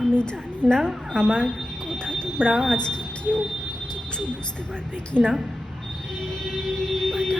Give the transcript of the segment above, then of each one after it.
আমি জানি না, আমার কথা তোমরা আজকে কেউ কিচ্ছু বুঝতে পারবে কি না।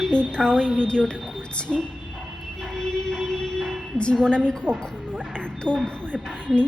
আমি তাও এই ভিডিওটা করছি। জীবন আমি কখনো এত ভয় পাইনি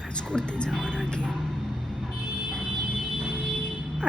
কাজ করতে যাওয়ার আগে।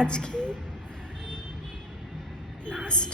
আজকে লাস্ট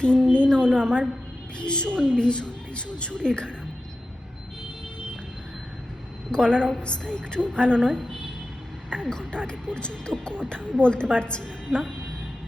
তিন দিন হলো আমার ভীষণ ভীষণ ভীষণ শরীর খারাপ। গলার অবস্থা একটু ভালো নয়। এক ঘণ্টা আগে পর্যন্ত কথাও বলতে পারছিলাম না।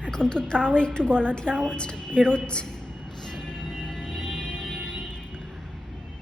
এখন তো তাও একটু গলা দিয়ে আওয়াজটা বেরোচ্ছে।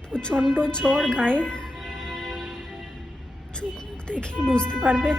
প্রচণ্ড জ্বর গায়ে। চোখ মুখ দেখেই বুঝতে পারবে।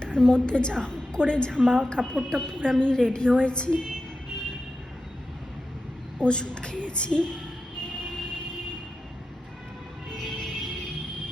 তার মধ্যে যা হোক করে জামা কাপড়টা পরে আমি রেডি হয়েছি। ওষুধ খেয়েছি।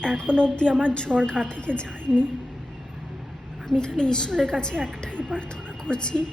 এখন অবধি আমার জ্বর গা থেকে যায়নি। আমি খালি ঈশ্বরের কাছে একটাই প্রার্থনা করছি,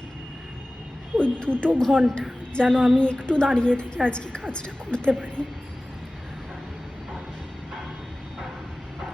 ওই দুটো ঘণ্টা যেন আমি একটু দাঁড়িয়ে থেকে আজকে কাজটা করতে পারি।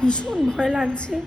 ভীষণ ভয় লাগছে,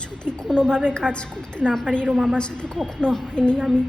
যদি কোনোভাবে কাজ করতে না পারি, এরম আমার সাথে কখনো হয়নি। আমি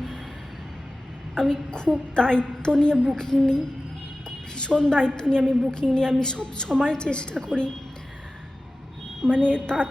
আমি খুব দায়িত্ব নিয়ে বুকিং নিই, ভীষণ দায়িত্ব নিয়ে আমি বুকিং নিই, আমি সব সময় চেষ্টা করি। মানে তার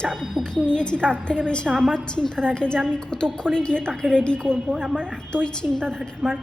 যার বুকিং নিয়েছি, তার থেকে বেশি আমার চিন্তা থাকে যে আমি কতক্ষণে গিয়ে তাকে রেডি করব। আমার এতই চিন্তা থাকে, আমার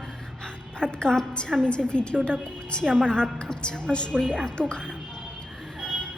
হাত ফাত কাঁপছে, আমি যে ভিডিওটা করছি, আমার হাত কাঁপছে, আমার শরীর এত খারাপ।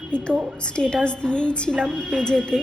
আমি তো স্টেটাস দিয়েই ছিলাম পেজেতে।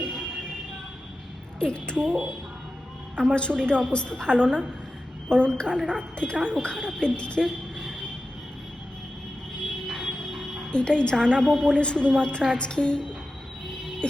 একটু আমার শরীরের অবস্থা ভালো না, বরং কাল রাত থেকে আরও খারাপের দিকে। এটাই জানাব বলে শুধুমাত্র আজকেই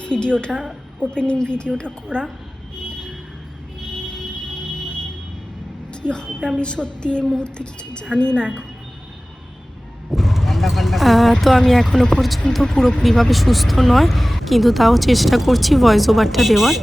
ভিডিওটা ওপেনিং ভিডিওটা করা। কি হবে আমি সত্যি এই মুহূর্তে কিছু জানি না এখন। তো আমি এখনও পর্যন্ত পুরোপুরিভাবে সুস্থ নয়, কিন্তু তাও চেষ্টা করছি ভয়েস ওভারটা দেওয়ার।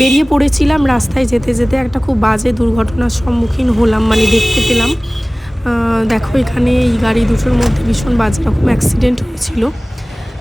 বেরিয়ে পড়েছিলাম রাস্তায় যেতে যেতে একটা খুব বাজে দুর্ঘটনার সম্মুখীন হলাম মানে দেখতে পেলাম। দেখো এখানে এই গাড়ি দুটোর মধ্যে ভীষণ বাজে রকম অ্যাক্সিডেন্ট হয়েছিল।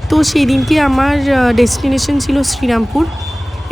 তো সেই দিনকে আমার ডেস্টিনেশন ছিল শ্রীরামপুর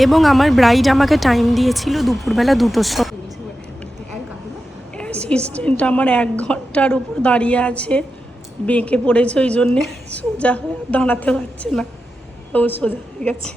এবং আমার ব্রাইড আমাকে টাইম দিয়েছিল দুপুরবেলা দুটোর সময়। অ্যাসিস্ট্যান্ট আমার এক ঘণ্টার উপর দাঁড়িয়ে আছে, বেঁকে পড়েছে ওই জন্যে সোজা হয়ে দাঁড়াতে পারছে না। ও সোজা হয়ে গেছে।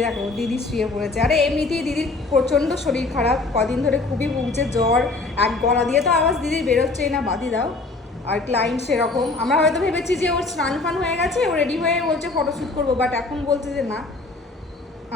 দেখো, দিদি শুয়ে পড়েছে। আরে এমনিতেই দিদির প্রচণ্ড শরীর খারাপ, কদিন ধরে খুবই ভুগছে, জ্বর, এক গলা দিয়ে তো আওয়াজ দিদির বেরোচ্ছেই না, বাদি দাও। আর ক্লায়েন্ট সেরকম। আমরা হয়তো ভেবেছি যে ওর স্নান ফান হয়ে গেছে ও রেডি হয়ে বলছে ফটোশ্যুট করব বাট এখন বলছে যে না।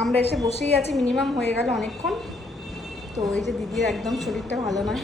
আমরা এসে বসেই আছি মিনিমাম হয়ে গেল অনেকক্ষণ। তো এই যে দিদির একদম শরীরটা ভালো নয়।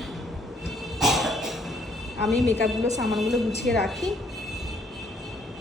আমি মেকআপগুলো সামানগুলো গুছিয়ে রাখি।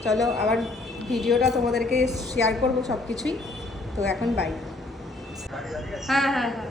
চলো আবার ভিডিওটা তোমাদেরকে শেয়ার করব সব কিছুই তো এখন বাই হ্যাঁ হ্যাঁ হ্যাঁ।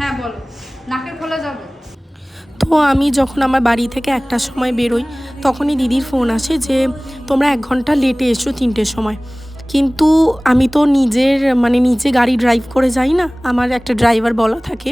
হ্যাঁ বলো। নাকের খোলা যাবে। তো আমি যখন আমার বাড়ি থেকে একটার সময় বেরোই, তখনই দিদির ফোন আসে যে, তোমরা এক ঘণ্টা লেটে এসো তিনটের সময়। কিন্তু আমি তো নিজের মানে নিজে গাড়ি ড্রাইভ করে যাই না, আমার একটা ড্রাইভার বলা থাকে।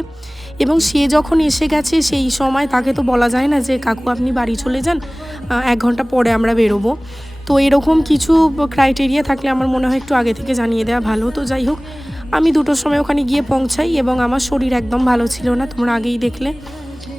এবং সে যখন এসে গেছে, সেই সময় তাকে তো বলা যায় না যে, কাকু, আপনি বাড়ি চলে যান এক ঘণ্টা পরে আমরা বেরোবো। তো এরকম কিছু ক্রাইটেরিয়া থাকলে আমার মনে হয় একটু আগে থেকে জানিয়ে দেওয়া ভালো তো যাই হোক আমি দুটোর সময় ওখানে গিয়ে পৌঁছাই এবং আমার শরীর একদম ভালো ছিল না। তোমরা আগেই দেখলে।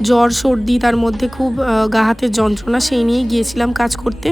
জ্বর, সর্দি, তার মধ্যে খুব গা হাতের যন্ত্রণা, সেই নিয়েই গিয়েছিলাম কাজ করতে।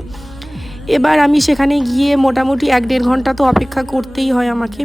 এবার আমি সেখানে গিয়ে মোটামুটি এক দেড় ঘণ্টা তো অপেক্ষা করতেই হয় আমাকে।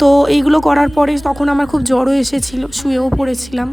তো এইগুলো করার পরে তখন আমার খুব জ্বরও এসেছিল, শুয়েও পড়েছিলাম।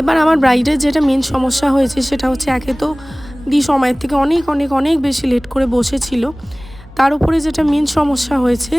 এবার আমার ব্রাইডের যেটা মেন সমস্যা হয়েছে সেটা হচ্ছে একে তো দি সময়ের থেকে অনেক অনেক অনেক বেশি লেট করে বসেছিল। তার উপরে যেটা মেন সমস্যা হয়েছে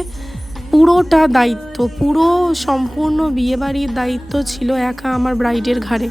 পুরোটা দায়িত্ব, পুরো সম্পূর্ণ বিয়েবাড়ির দায়িত্ব ছিল একা আমার ব্রাইডের ঘাড়ে।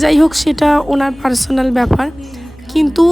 যাই হোক, সেটা ওনার পার্সোনাল ব্যাপার। কিন্তু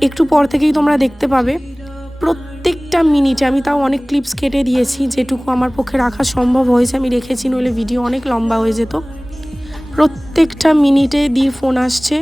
একটু পর থেকেই তোমরা দেখতে পাবে, প্রত্যেকটা মিনিটে আমি তাও অনেক ক্লিপস কেটে দিয়েছি, যেটুকু আমার পক্ষে রাখা সম্ভব হয়েছে। আমি রেখেছি, নইলে ভিডিও অনেক লম্বা হয়ে যেত। প্রত্যেকটা মিনিটে দি ফোন আসছে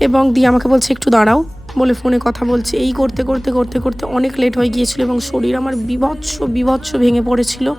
এবং দি আমাকে বলছে, একটু দাঁড়াও। বলে ফোনে কথা বলছে। এই করতে করতে করতে করতে অনেক লেট হয়ে গিয়েছিল এবং শরীর আমার বিভৎস বিভৎস ভেঙে পড়েছিল।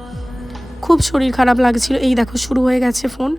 খুব শরীর খারাপ লাগছিল। এই দেখো, শুরু হয়ে গেছে ফোন।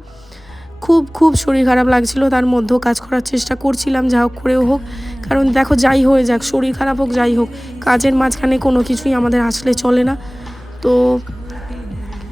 খুব খুব শরীর খারাপ লাগছিল। তার মধ্যেও কাজ করার চেষ্টা করছিলাম, যা হোক করেও হোক। কারণ দেখো, যাই হয়ে যাক, শরীর খারাপ হোক, যাই হোক, কাজের মাঝখানে কোনো কিছুই আমাদের আসলে চলে না। তো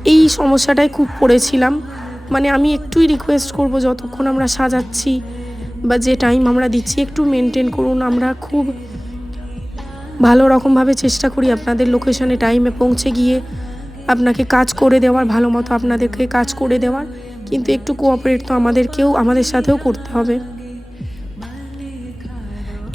এই সমস্যাটায় খুব পড়েছিলাম। মানে আমি একটুই রিকোয়েস্ট করব, যতক্ষণ আমরা সাজাচ্ছি বা যে টাইম আমরা দিচ্ছি, একটু মেনটেন করুন। আমরা খুব ভালো রকমভাবে চেষ্টা করি আপনাদের লোকেশনে টাইমে পৌঁছে গিয়ে আপনাকে কাজ করে দেওয়ার, ভালো মতো আপনাদেরকে কাজ করে দেওয়ার। কিন্তু একটু কোঅপারেট তো আমাদেরকেও, আমাদের সাথেও করতে হবে।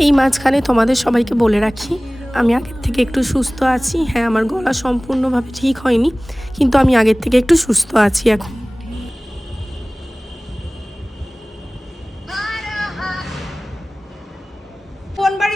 এই মাঝখানে তোমাদের সবাইকে বলে রাখি, আমি আগের থেকে একটু সুস্থ আছি। হ্যাঁ আমার গলা সম্পূর্ণভাবে ঠিক হয়নি, কিন্তু আমি আগের থেকে একটু সুস্থ আছি এখন।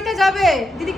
বাড়িতে যাবে? দিদি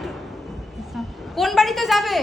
কোন বাড়িতে যাবে?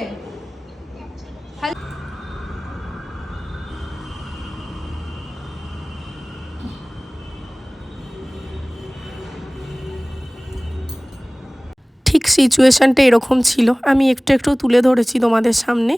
ঠিক সিচুয়েশানটা এরকম ছিল। আমি একটু একটু তুলে ধরেছি তোমাদের সামনে।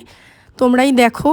তোমরাই দেখো।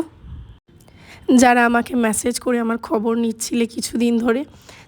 যারা আমাকে মেসেজ করে আমার খবর নিচ্ছিলে কিছুদিন ধরে,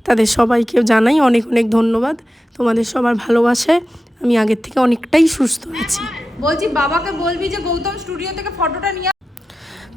তাদের সবাইকে জানাই অনেক অনেক ধন্যবাদ। তোমাদের সবার ভালোবাসায় আমি আগের থেকে অনেকটাই সুস্থ আছি বলছি বাবাকে বলবি যে গৌতম স্টুডিও থেকে ফটোটা নিয়ে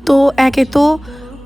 তো একে তো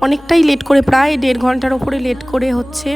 অনেকটাই লেট করে প্রায় দেড় ঘণ্টার ওপরে লেট করে হচ্ছে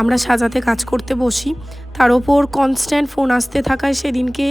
আমরা সাজাতে কাজ করতে বসি। তার ওপর কনস্ট্যান্ট ফোন আসতে থাকায় সেদিনকে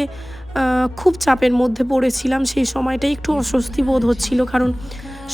খুব চাপের মধ্যে পড়েছিলাম। সেই সময়টাই একটু অস্বস্তি বোধ হচ্ছিল কারণ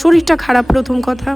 শরীরটা খারাপ প্রথম কথা।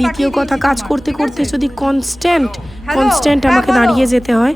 দ্বিতীয় কথা কাজ করতে করতে যদি কনস্ট্যান্ট কনস্ট্যান্ট আমাকে দাঁড়িয়ে যেতে হয়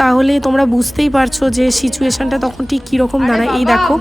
তাহলে তোমরা বুঝতেই পারছ যে সিচুয়েশনটা তখন ঠিক কীরকম দাঁড়ায়। এই দেখো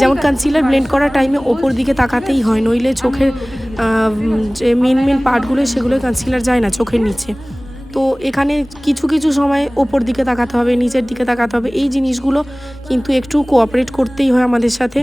যেমন কনসিলার ব্লেন্ড করার টাইমে ওপর দিকে তাকাতেই হয় নইলে চোখের যে মেন মেন পার্টগুলো সেগুলো কনসিলার যায় না চোখের নিচে। তো এখানে কিছু কিছু সময় ওপর দিকে তাকাতে হবে নিচের দিকে তাকাতে হবে। এই জিনিসগুলো কিন্তু একটু কোঅপারেট করতেই হয় আমাদের সাথে।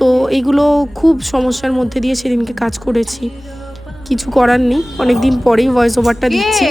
তো এইগুলো খুব সমস্যার মধ্যে দিয়ে সেদিনকে কাজ করেছি। কিছু করার নেই। অনেক দিন পরেই ভয়েস ওভারটা দিচ্ছি।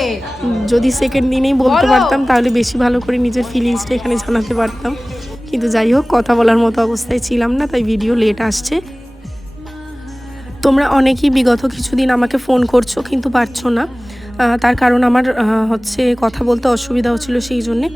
যদি সেকেন্ড দিনেই বলতে পারতাম তাহলে বেশি ভালো করে নিজের ফিলিংসটা এখানে জানাতে পারতাম। কিন্তু যাই হোক কথা বলার মতো অবস্থায় ছিলাম না তাই ভিডিও লেট আসছে। তোমরা অনেকেই বিগত কিছুদিন আমাকে ফোন করছ কিন্তু পারছ না। তার কারণ আমার হচ্ছে কথা বলতে অসুবিধা হচ্ছিল সেই জন্যে।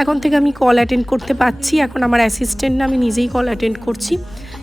এখন থেকে আমি কল অ্যাটেন্ড করতে পারছি। এখন আমার অ্যাসিস্ট্যান্ট না আমি নিজেই কল অ্যাটেন্ড করছি।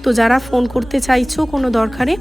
তো যারা ফোন করতে চাইছো কোনো দরকারে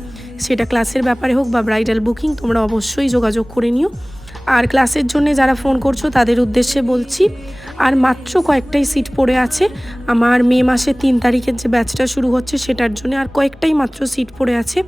সেটা ক্লাসের ব্যাপারে হোক বা ব্রাইডাল বুকিং তোমরা অবশ্যই যোগাযোগ করে নিও। আর ক্লাসের জন্য যারা ফোন করছ, তাদের উদ্দেশ্যে বলছি, আর মাত্র কয়েকটাই সিট পড়ে আছে। আমার মে মাসের তিন তারিখের যে ব্যাচটা শুরু হচ্ছে, সেটার জন্য আর কয়েকটাই মাত্র সিট পড়ে আছে।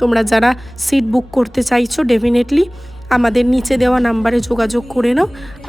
তোমরা যারা সিট বুক করতে চাইছো ডেফিনেটলি আমাদের নিচে দেওয়া নাম্বারে যোগাযোগ করে নাও।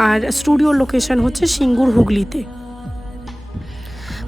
আর স্টুডিওর লোকেশন হচ্ছে সিঙ্গুর হুগলিতে।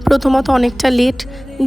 প্রথমত অনেকটা লেট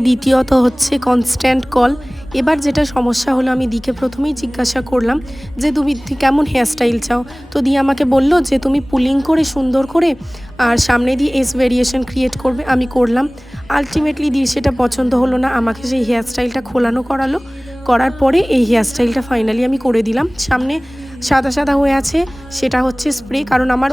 দ্বিতীয়ত হচ্ছে কনস্ট্যান্ট কল এবার যেটা সমস্যা হলো, আমি দিকে প্রথমেই জিজ্ঞাসা করলাম যে, তুমি কেমন হেয়ারস্টাইল চাও? তো দিয়ে আমাকে বলল যে, তুমি পুলিং করে সুন্দর করে আর সামনে দিয়ে এস ভেরিয়েশন ক্রিয়েট করবে। আমি করলাম। আলটিমেটলি দিয়ে সেটা পছন্দ হলো না, আমাকে সেই হেয়ারস্টাইলটা খোলানো করালো। করার পরে এই হেয়ারস্টাইলটা ফাইনালি আমি করে দিলাম। সামনে সাদা সাদা হয়ে আছে, সেটা হচ্ছে স্প্রে কারণ আমার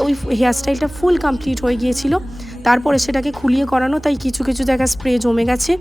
ওই হেয়ারস্টাইলটা ফুল কমপ্লিট হয়ে গিয়েছিল। তারপরে সেটাকে খুলিয়ে করানো, তাই কিছু কিছু জায়গায় স্প্রে জমে গেছে।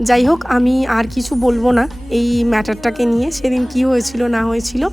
যাই হোক, আমি আর কিছু বলব না এই ম্যাটারটাকে নিয়ে, সেদিন কি হয়েছিল না হয়েছিল।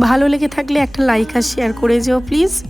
ভালো লেগে থাকলে একটা লাইক আর শেয়ার করে যেও প্লিজ